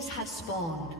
Minions have spawned.